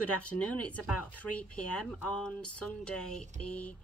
Good afternoon, it's about 3pm on Sunday the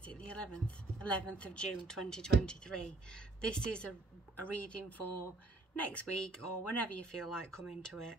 is it the 11th 11th of June 2023 this is a, a reading for next week or whenever you feel like coming to it.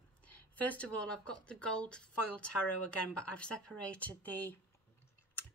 First of all I've got the gold foil tarot again but I've separated the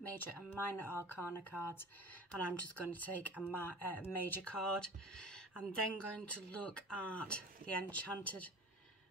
major and minor arcana cards and I'm just going to take a, ma a major card. I'm then going to look at the enchanted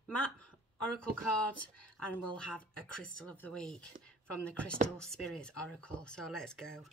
map oracle cards and we'll have a crystal of the week from the crystal spirits oracle. So let's go.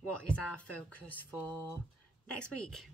What is our focus for next week?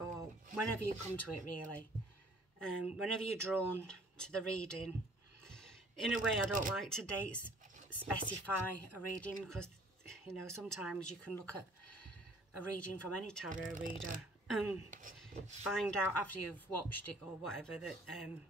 Or whenever you come to it really. Um, whenever you're drawn to the reading. In a way I don't like to date specify a reading because you know sometimes you can look at a reading from any tarot reader and find out after you've watched it or whatever that um,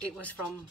it was from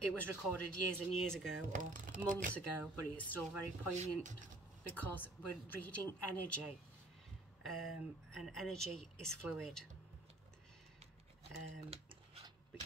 it was recorded years and years ago or months ago but it's still very poignant because we're reading energy. Um, and energy is fluid. Um,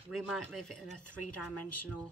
we might live in a three-dimensional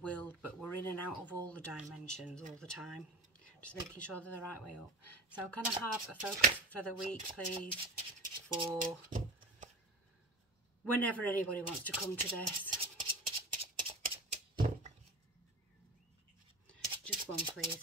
world but we're in and out of all the dimensions all the time. Just making sure they're the right way up. So can I have a focus for the week please for whenever anybody wants to come to this One, please.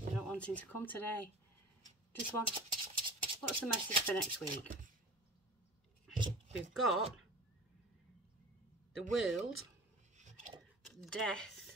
You're not wanting to come today. Just one. What's the message for next week? We've got the world, death,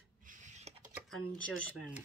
and judgment.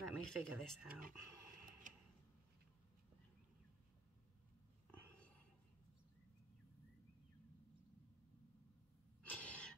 Let me figure this out.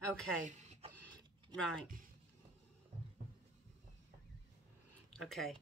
Okay, right. Okay,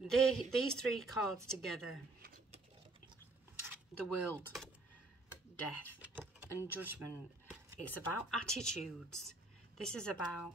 they, these three cards together, the world, death and judgment, it's about attitudes. This is about,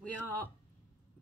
we are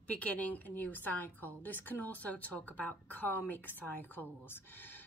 beginning a new cycle. This can also talk about karmic cycles.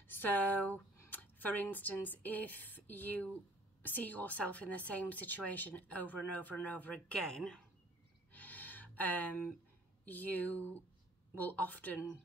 So, for instance, if you see yourself in the same situation over and over and over again, um, you will often,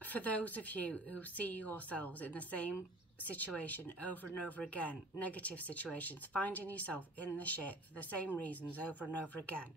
for those of you who see yourselves in the same situation over and over again, negative situations, finding yourself in the shit for the same reasons over and over again,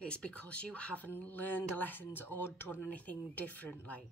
it's because you haven't learned the lessons or done anything differently.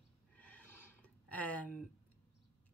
Um,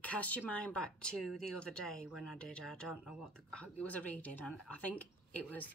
cast your mind back to the other day when I did, I don't know what, the, it was a reading and I think it was,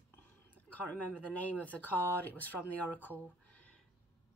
I can't remember the name of the card, it was from the Oracle,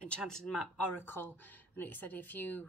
Enchanted Map Oracle and it said if you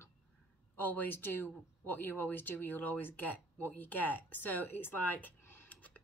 always do what you always do, you'll always get what you get. So it's like,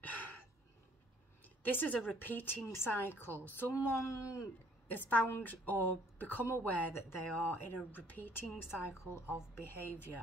this is a repeating cycle. Someone has found or become aware that they are in a repeating cycle of behaviour.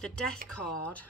The death card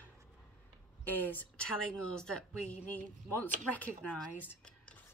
is telling us that we need, once recognised,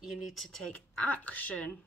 you need to take action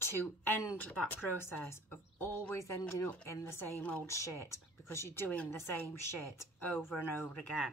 to end that process of always ending up in the same old shit because you're doing the same shit over and over again.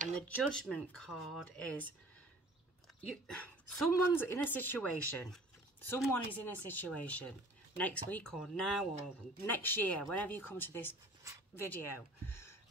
And the judgment card is you someone's in a situation, someone is in a situation next week or now or next year, whenever you come to this video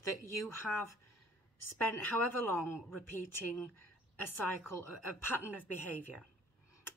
that you have spent however long repeating a cycle, a, pattern of behaviour.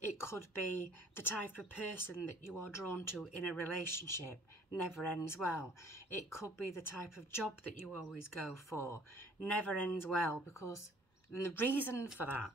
It could be the type of person that you are drawn to in a relationship never ends well. It could be the type of job that you always go for never ends well because and the reason for that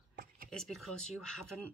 is because you haven't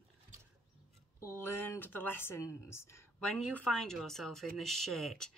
learned the lessons. When you find yourself in the shit,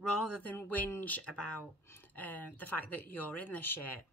rather than whinge about uh, the fact that you're in the shit,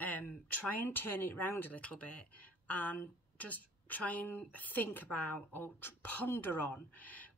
um, try and turn it round a little bit and just try and think about or ponder on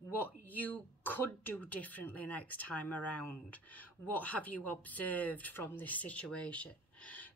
what you could do differently next time around. What have you observed from this situation?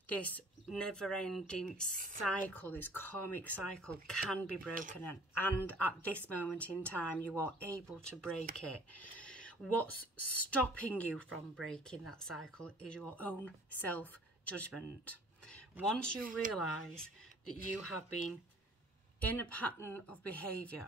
this never-ending cycle, this karmic cycle can be broken and, and at this moment in time you are able to break it. What's stopping you from breaking that cycle is your own self-judgment. Once you realise that you have been in a pattern of behaviour,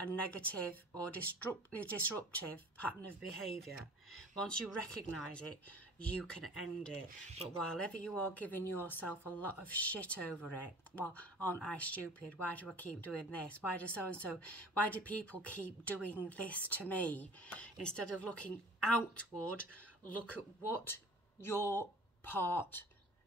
a negative or disruptive pattern of behaviour, once you recognise it, you can end it. But while ever you are giving yourself a lot of shit over it, well, aren't I stupid? Why do I keep doing this? Why do so-and-so, why do people keep doing this to me? Instead of looking outward, look at what your part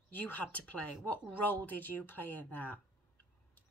you had to play. What role did you play in that?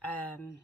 Um,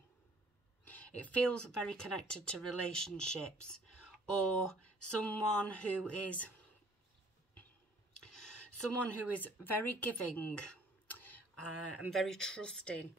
it feels very connected to relationships or someone who is someone who is very giving uh, and very trusting,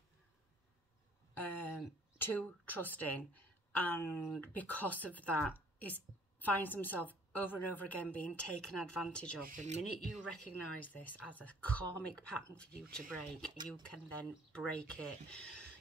um, too trusting, and because of that, is finds himself over and over again being taken advantage of. The minute you recognise this as a karmic pattern for you to break, you can then break it.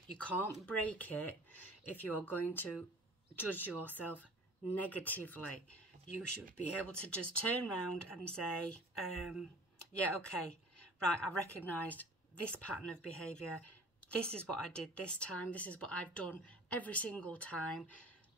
You can't break it if you're going to judge yourself negatively. You should be able to just turn around and say, um, yeah, okay, right, I recognised this pattern of behaviour. This is what I did this time. This is what I've done every single time.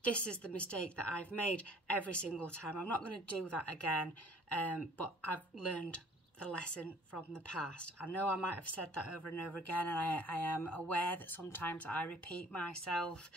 This is the mistake that I've made every single time. I'm not going to do that again, um, but I've learned the lesson from the past. I know I might have said that over and over again, and I, I am aware that sometimes I repeat myself.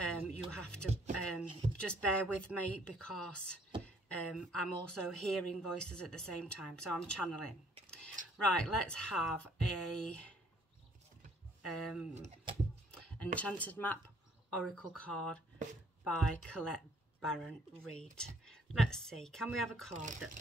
Um, you have to um, just bear with me because um, I'm also hearing voices at the same time, so I'm channeling. Right, let's have a um, Enchanted Map Oracle card by Colette Baron Reid. Let's see, can we have a card that,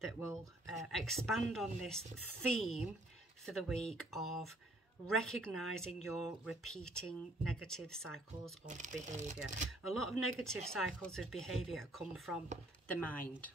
that will uh, expand on this theme for the week of recognizing your repeating negative cycles of behavior. A lot of negative cycles of behavior come from the mind.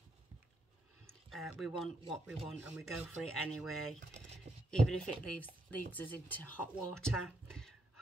Uh, we want what we want and we go for it anyway, even if it leaves, leads us into hot water.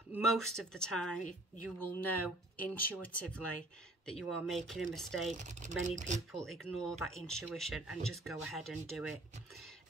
Most of the time, you will know intuitively that you are making a mistake. Many people ignore that intuition and just go ahead and do it.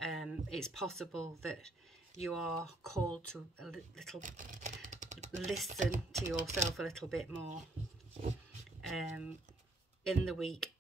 Um, it's possible that you are called to a little listen to yourself a little bit more um, in the week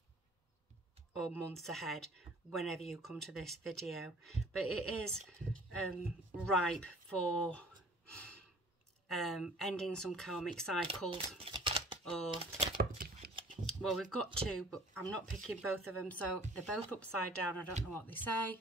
or months ahead whenever you come to this video. But it is um, ripe for um, ending some karmic cycles or well we've got two but I'm not picking both of them so they're both upside down. I don't know what they say.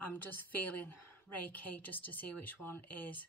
I'm just feeling Reiki just to see which one is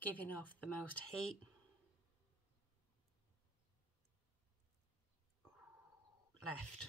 giving off the most heat. Left,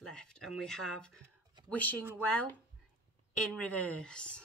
left. And we have Wishing Well in reverse.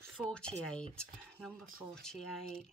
48, number 48.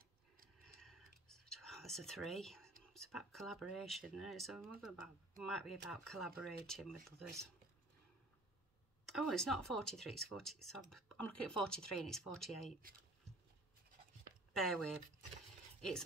That's a three. It's about collaboration, so it might be about collaborating with others. Oh, it's not 43, it's 40. So I'm looking at 43 and it's 48. Bear with. It's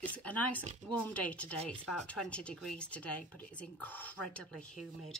it's a nice warm day today. It's about 20 degrees today, but it is incredibly humid.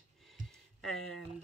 Um,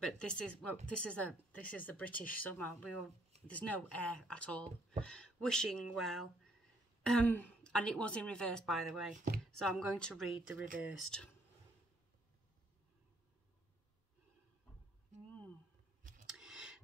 but this is well, this is a this is the British summer. We were there's no air at all. Wishing well, um, and it was in reverse by the way. So I'm going to read the reversed.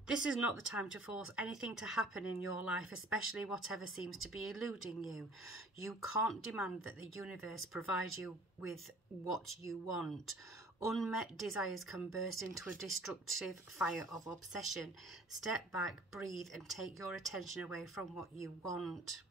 This is not the time to force anything to happen in your life, especially whatever seems to be eluding you. You can't demand that the universe provide you with what you want. Unmet desires can burst into a destructive fire of obsession. Step back, breathe, and take your attention away from what you want.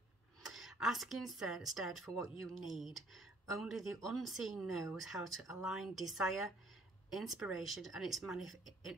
Ask instead for what you need. Only the unseen knows how to align desire, inspiration and its,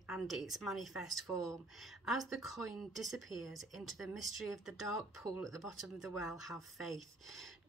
and its manifest form. As the coin disappears into the mystery of the dark pool at the bottom of the well, have faith.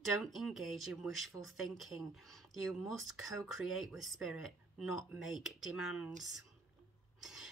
Don't engage in wishful thinking. You must co-create with spirit, not make demands.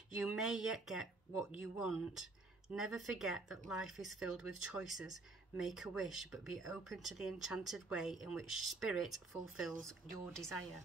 You may yet get what you want. Never forget that life is filled with choices. Make a wish, but be open to the enchanted way in which spirit fulfills your desire.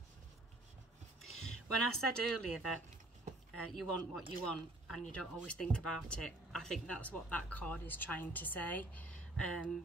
When I said earlier that uh, you want what you want and you don't always think about it, I think that's what that card is trying to say. Um,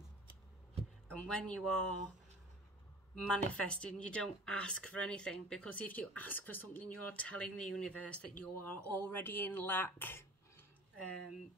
and when you are manifesting, you don't ask for anything because if you ask for something, you're telling the universe that you are already in lack. Um,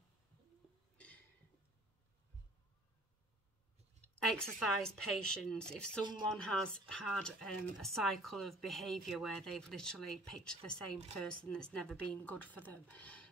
exercise patience. If someone has had um, a cycle of behavior where they've literally picked the same person that's never been good for them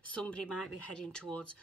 somebody might be heading towards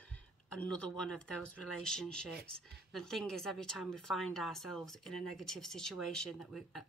another one of those relationships. The thing is every time we find ourselves in a negative situation that we uh,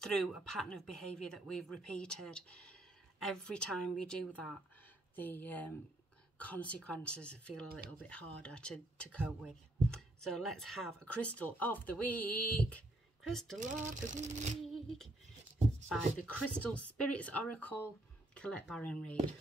through a pattern of behavior that we've repeated every time we do that the um, consequences feel a little bit harder to, to cope with so let's have a crystal of the week. Crystal of the week by the Crystal Spirits Oracle, Colette Baron Reid.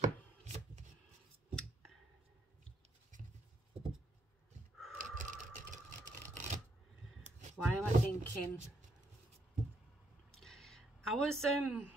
Why am I thinking? I was, um,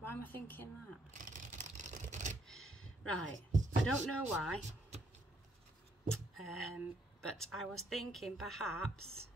why am I thinking that? Right, I don't know why. Um, but I was thinking perhaps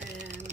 um,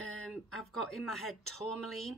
um, I've got in my head tourmaline.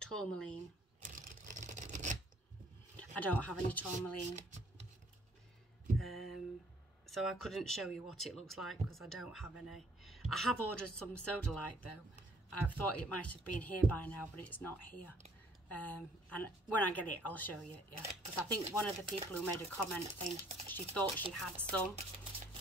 Tourmaline. I don't have any tourmaline. Um, so I couldn't show you what it looks like because I don't have any. I have ordered some sodalite though I thought it might have been here by now but it's not here um, and when I get it, I'll show you, yeah. Because I think one of the people who made a comment saying she thought she had some,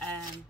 um,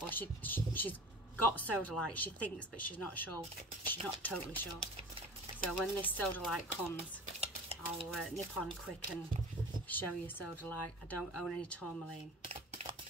or she, she, she's got sodalite, she thinks, but she's not sure, she's not totally sure. So when this sodalite comes, I'll uh, nip on quick and show you sodalite. I don't own any tourmaline,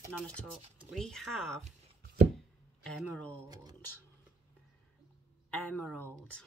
none at all. We have emerald, emerald.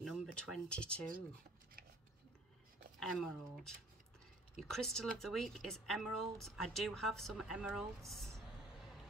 Number 22 emerald. Your crystal of the week is emeralds. I do have some emeralds.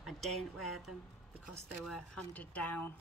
I don't wear them because they were handed down.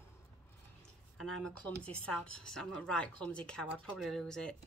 And I'm a clumsy sad so I'm a right clumsy cow. I'd probably lose it.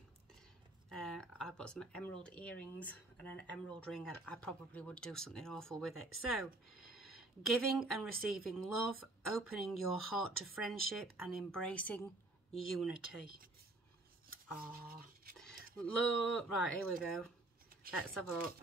Uh, I've got some emerald earrings and an emerald ring. I, I probably would do something awful with it. So giving and receiving love opening your heart to friendship and embracing unity. Ah, look, right, here we go. Let's have a look.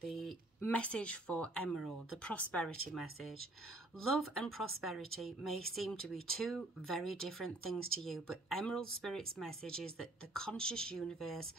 The message for Emerald, the prosperity message. Love and prosperity may seem to be two very different things to you, but Emerald Spirit's message is that the conscious universe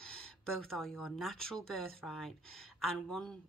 both are your natural birthright and one,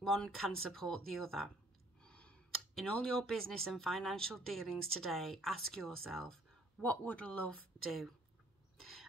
one can support the other. In all your business and financial dealings today, ask yourself, what would love do?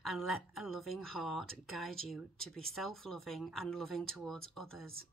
And let a loving heart guide you to be self loving and loving towards others.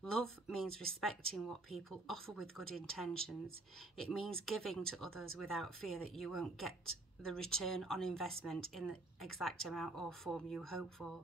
Love means respecting what people offer with good intentions. It means giving to others without fear that you won't get the return on investment in the exact amount or form you hope for.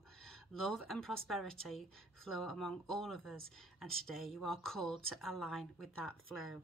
Love and prosperity flow among all of us, and today you are called to align with that flow.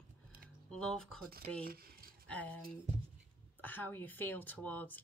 Love could be um, how you feel towards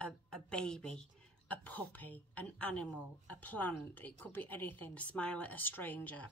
a, a baby, a puppy, an animal, a plant. It could be anything. Smile at a stranger.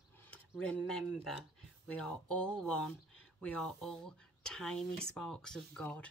Remember, we are all one. We are all tiny sparks of God.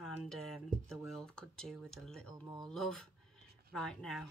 And um, the world could do with a little more love right now,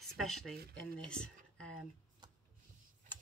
especially in this um,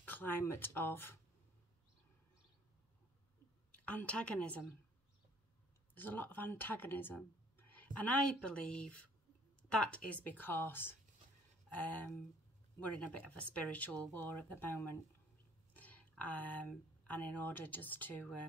climate of antagonism there's a lot of antagonism. And I believe that is because um, we're in a bit of a spiritual war at the moment. Um, and in order just to uh,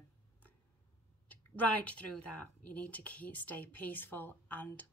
ride through that, you need to keep, stay peaceful and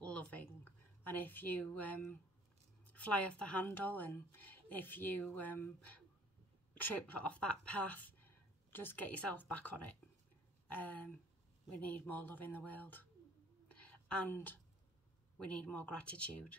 loving. And if you um, fly off the handle and if you um, trip off that path, just get yourself back on it. Um, we need more love in the world. And we need more gratitude.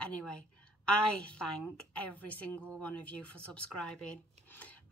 Anyway, I thank every single one of you for subscribing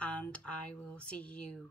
and I will see you.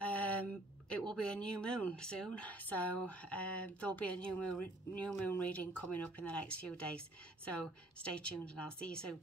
Um, it will be a new moon soon, so um, there'll be a new moon, new moon reading coming up in the next few days. So stay tuned and I'll see you soon.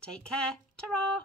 Take care. Ta-ra!